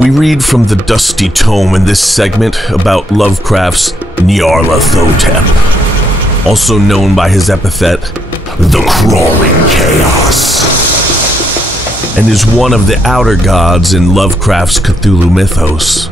We read from the dusty tome in this segment about Lovecraft's Nyarlathotep, also known by his epithet, the Crawling Chaos, and is one of the outer gods in Lovecraft's Cthulhu mythos.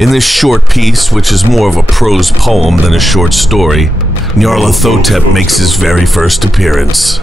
In this short piece, which is more of a prose poem than a short story, Nyarlathotep makes his very first appearance.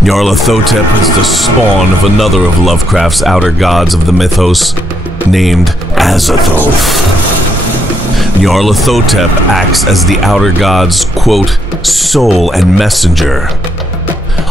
Nyarlathotep is the spawn of another of Lovecraft's outer gods of the mythos, named Azathoth. Nyarlathotep acts as the outer god's, quote, soul and messenger.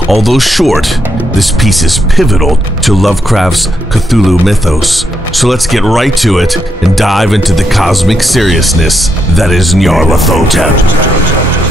Although short, this piece is pivotal to Lovecraft's Cthulhu mythos. So let's get right to it and dive into the cosmic seriousness that is Nyarlathotep.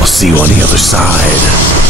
I'll see you on the other side.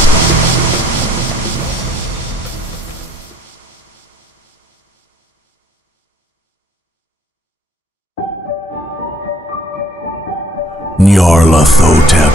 Nyarlathotep.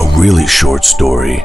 A really short story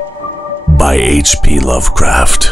by H.P. Lovecraft.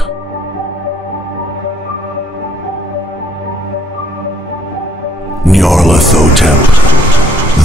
Nyarlathotep,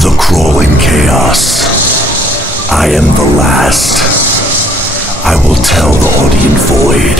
the crawling chaos. I am the last. I will tell the Audient Void.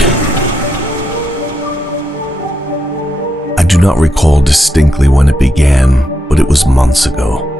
I do not recall distinctly when it began, but it was months ago.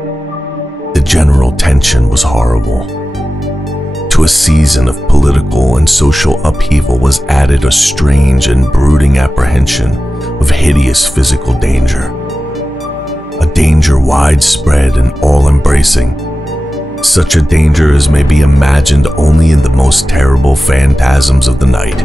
The general tension was horrible. To a season of political and social upheaval was added a strange and brooding apprehension of hideous physical danger. A danger widespread and all embracing. Such a danger as may be imagined only in the most terrible phantasms of the night.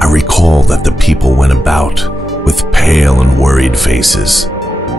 I recall that the people went about with pale and worried faces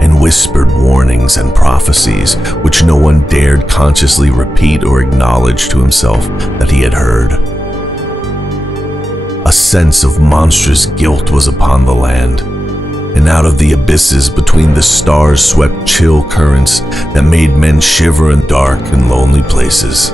and whispered warnings and prophecies which no one dared consciously repeat or acknowledge to himself that he had heard. A sense of monstrous guilt was upon the land, and out of the abysses between the stars swept chill currents that made men shiver in dark and lonely places.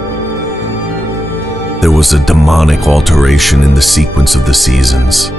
There was a demonic alteration in the sequence of the seasons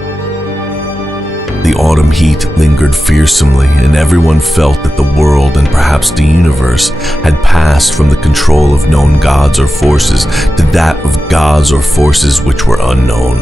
the autumn heat lingered fearsomely, and everyone felt that the world and perhaps the universe had passed from the control of known gods or forces to that of gods or forces which were unknown.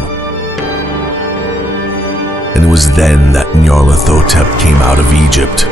And it was then that Nyarlathotep came out of Egypt.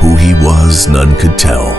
Who he was, none could tell,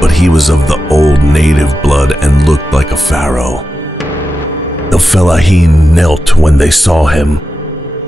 but he was of the old native blood and looked like a pharaoh. The Fellaheen knelt when they saw him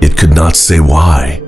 yet could not say why.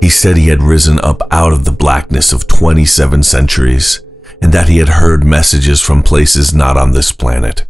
He said he had risen up out of the blackness of 27 centuries, and that he had heard messages from places not on this planet.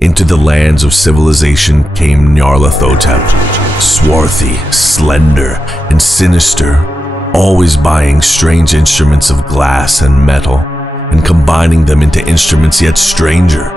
Into the lands of civilization came Nyarlathotep, swarthy, slender, and sinister, always buying strange instruments of glass and metal and combining them into instruments yet stranger.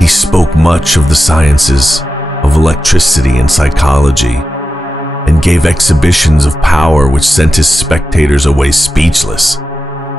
He spoke much of the sciences, of electricity and psychology, and gave exhibitions of power which sent his spectators away speechless,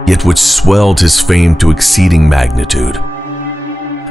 yet which swelled his fame to exceeding magnitude.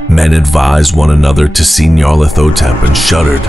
Men advised one another to see Nyarlathotep and shuddered.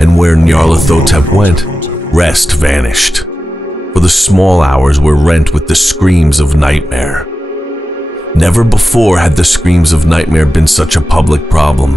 And where Nyarlathotep went, rest vanished, for the small hours were rent with the screams of nightmare. Never before had the screams of nightmare been such a public problem.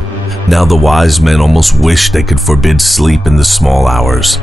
Now the wise men almost wished they could forbid sleep in the small hours,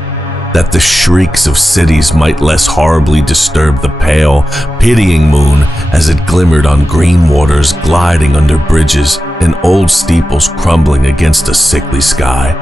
that the shrieks of cities might less horribly disturb the pale, pitying moon as it glimmered on green waters gliding under bridges and old steeples crumbling against a sickly sky.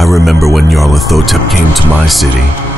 I remember when Nyarlathotep came to my city,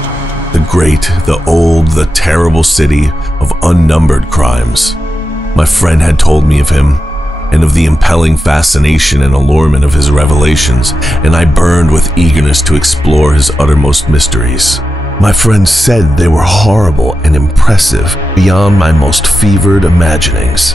the great, the old, the terrible city of unnumbered crimes. My friend had told me of him and of the impelling fascination and allurement of his revelations, and I burned with eagerness to explore his uttermost mysteries. My friend said they were horrible and impressive beyond my most fevered imaginings.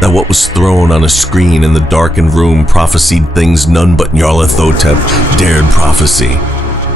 That what was thrown on a screen in the darkened room prophesied things none but Nyarlathotep dared prophesy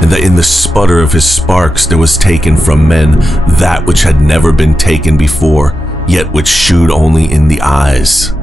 and that in the sputter of his sparks there was taken from men that which had never been taken before, yet which shewed only in the eyes.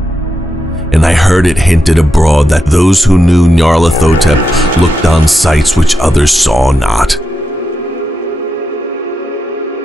and I heard it hinted abroad that those who knew Nyarlathotep looked on sights which others saw not.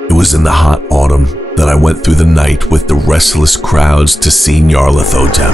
It was in the hot autumn that I went through the night with the restless crowds to see Nyarlathotep.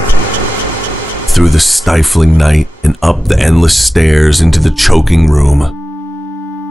Through the stifling night and up the endless stairs into the choking room,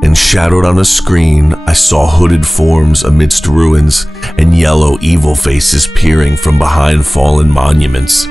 and shadowed on a screen, I saw hooded forms amidst ruins and yellow evil faces peering from behind fallen monuments.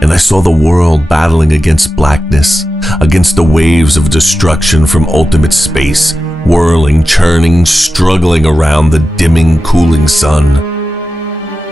And I saw the world battling against blackness, against the waves of destruction from ultimate space, whirling, churning, struggling around the dimming, cooling sun.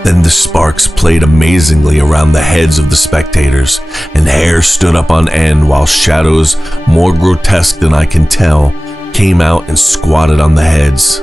Then the sparks played amazingly around the heads of the spectators, and hair stood up on end while shadows, more grotesque than I can tell, came out and squatted on the heads.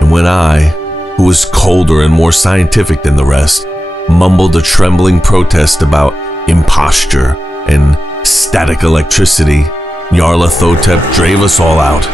And when I, who was colder and more scientific than the rest, mumbled a trembling protest about imposture and static electricity, Nyarlathotep drave us all out,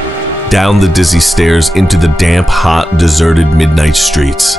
down the dizzy stairs into the damp, hot, deserted midnight streets.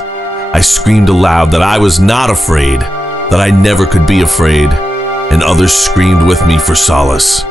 I screamed aloud that I was not afraid, that I never could be afraid, and others screamed with me for solace.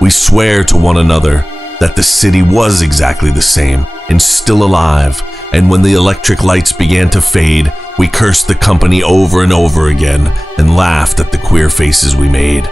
We swear to one another that the city was exactly the same and still alive, and when the electric lights began to fade, we cursed the company over and over again and laughed at the queer faces we made.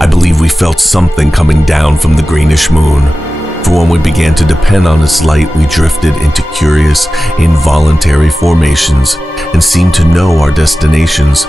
I believe we felt something coming down from the greenish moon for when we began to depend on its light, we drifted into curious, involuntary formations and seemed to know our destinations,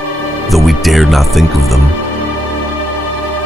though we dared not think of them.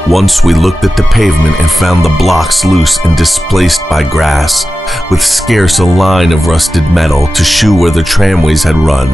Once we looked at the pavement and found the blocks loose and displaced by grass, with scarce a line of rusted metal to shew where the tramways had run.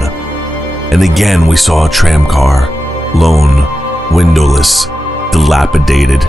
And again we saw a tramcar, lone, windowless, dilapidated,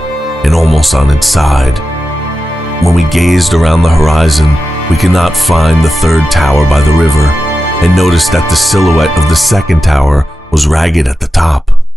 and almost on its side. When we gazed around the horizon, we could not find the third tower by the river, and noticed that the silhouette of the second tower was ragged at the top.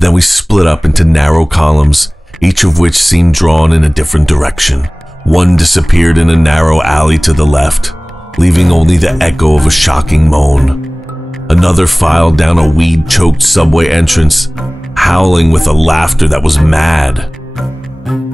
Then we split up into narrow columns, each of which seemed drawn in a different direction. One disappeared in a narrow alley to the left, leaving only the echo of a shocking moan. Another filed down a weed choked subway entrance, howling with a laughter that was mad.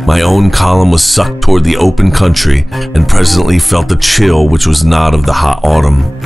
My own column was sucked toward the open country and presently felt the chill which was not of the hot autumn.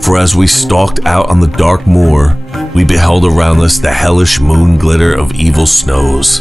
For as we stalked out on the dark moor, we beheld around us the hellish moon glitter of evil snows.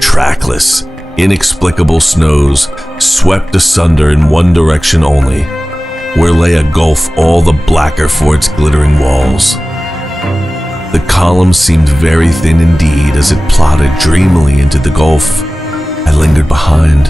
Trackless, inexplicable snows swept asunder in one direction only, where lay a gulf all the blacker for its glittering walls. The column seemed very thin indeed as it plodded dreamily into the gulf. I lingered behind,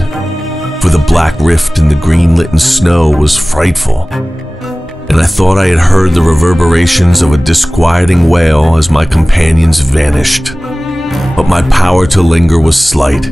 for the black rift in the green litten snow was frightful, and I thought I had heard the reverberations of a disquieting wail as my companions vanished. But my power to linger was slight.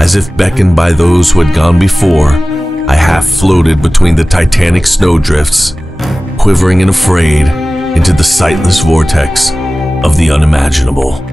As if beckoned by those who had gone before, I half floated between the titanic snowdrifts, quivering and afraid into the sightless vortex of the unimaginable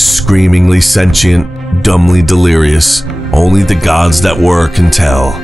screamingly sentient, dumbly delirious, only the gods that were can tell.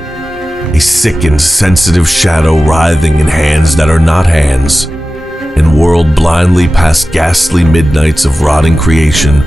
A sickened, sensitive shadow writhing in hands that are not hands, and whirled blindly past ghastly midnights of rotting creation,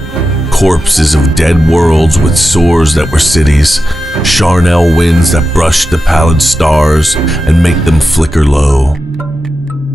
corpses of dead worlds with sores that were cities, charnel winds that brushed the pallid stars and make them flicker low.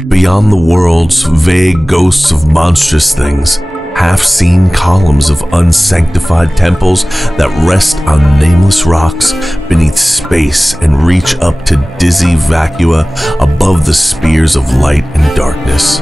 Beyond the worlds, vague ghosts of monstrous things, half-seen columns of unsanctified temples that rest on nameless rocks beneath space and reach up to dizzy vacua above the spears of light and darkness.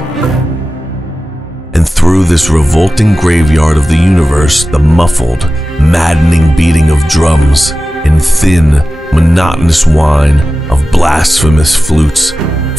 And through this revolting graveyard of the universe, the muffled, maddening beating of drums and thin, monotonous whine of blasphemous flutes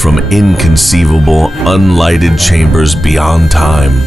from inconceivable, unlighted chambers beyond time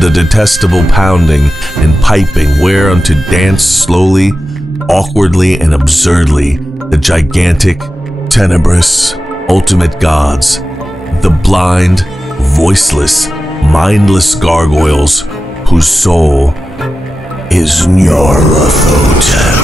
the detestable pounding and piping whereon to dance slowly, awkwardly, and absurdly the gigantic, tenebrous, ultimate gods, the blind, voiceless, mindless gargoyles whose soul is Nyarlathotep.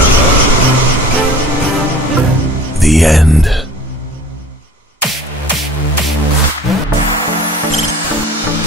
The end.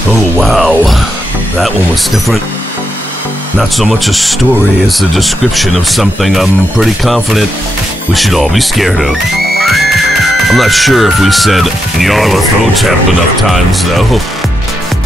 Oh, wow. That one was different. Not so much a story as a description of something I'm pretty confident we should all be scared of. I'm not sure if we said Nyarlathotep enough times, though.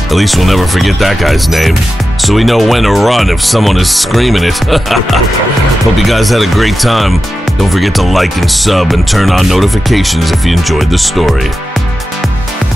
At least we'll never forget that guy's name, so we know when to run if someone is screaming it. Hope you guys had a great time. Don't forget to like and sub and turn on notifications if you enjoyed the story.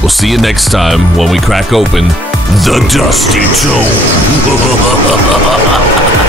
We'll see you next time when we crack open the Dusty Tome.